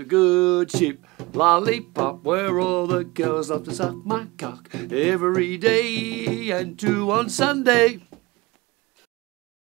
A good ship. Lollipop, where all the girls love to suck my cock every day and two on Sunday.